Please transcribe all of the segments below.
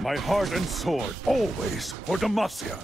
My heart and sword, always for Demacia.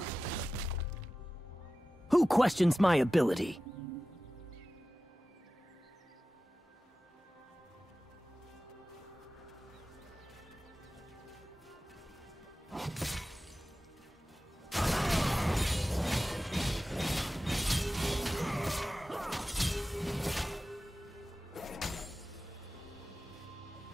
Who questions my ability?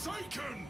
Forsaken!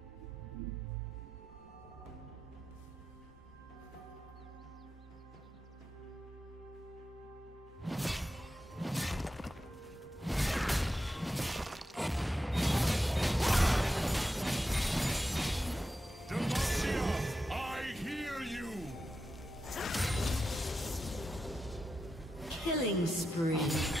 Killing spree.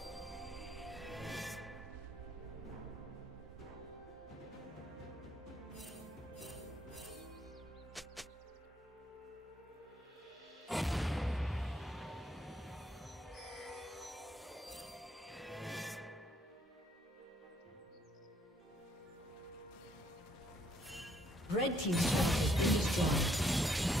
Red team's turret been destroyed.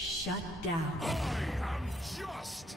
Shut down. I am just.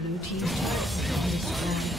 Blue team turret.